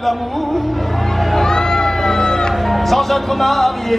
d'amour sans être marié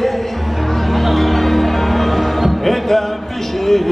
est un péché.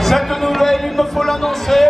Cette nouvelle, il me faut l'annoncer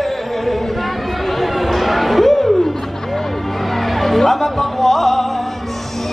à ma paroisse.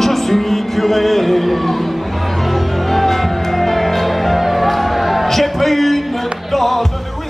Je suis curé. J'ai pris une dose de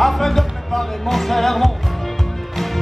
afin de préparer mon sermon.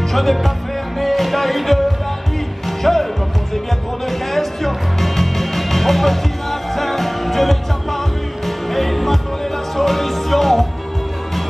Je n'ai pas fermé l'œil de la nuit, je me posais bien trop de questions. Au petit matin, je m'est apparu et il m'a donné la solution.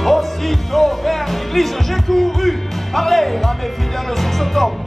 Aussitôt vers l'église, j'ai couru parler à mes fidèles sur ce tombe.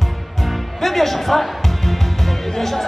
Mais bien, chers frères, bien, chers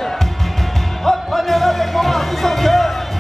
reprenez avec moi tout son cœur.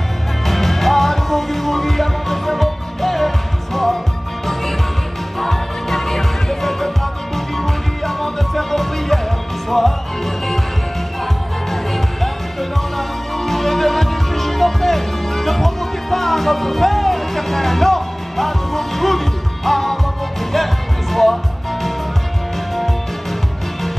Soir. Maintenant l'amour est devenu péché mortel. Ne provoquez pas notre Père éternel. Non, pas de boogie boogie avant vos prières du soir.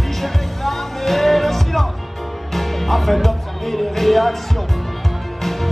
Puis j'ai réclamé le silence afin d'observer les réactions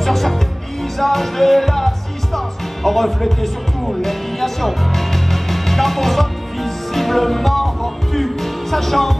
sur certains visages de l'assistance ont reflété surtout l'indignation. Quant aux hommes visiblement obtus, sachant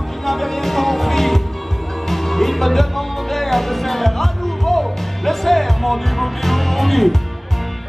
boogie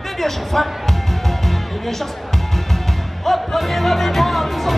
Eh bien, chers frères, eh bien, frères, reprenez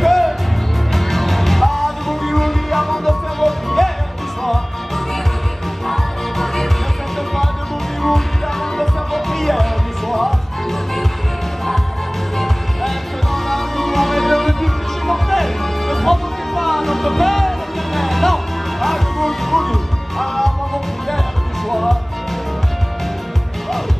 cœur. Pas de avant de faire vos prières du soir. Ne faites pas de boogie boogie avant de faire vos prières du soir. Maintenant l'amour est devenu péché mortel. Ne provoquez pas notre Père. Non,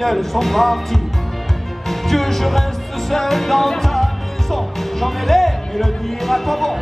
fidèles sont partis. Que je reste seul dans ta maison, j'en ai l'air, mais le dire à quoi bon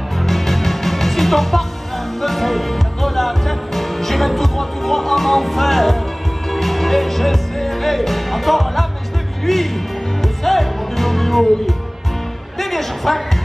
Si ton parfum me fait perdre la tête, j'irai tout droit, tout droit en enfer. Et j'essaierai encore la messe de minuit, je sais, mon Dieu, Dieu. Mais bien, chers frères,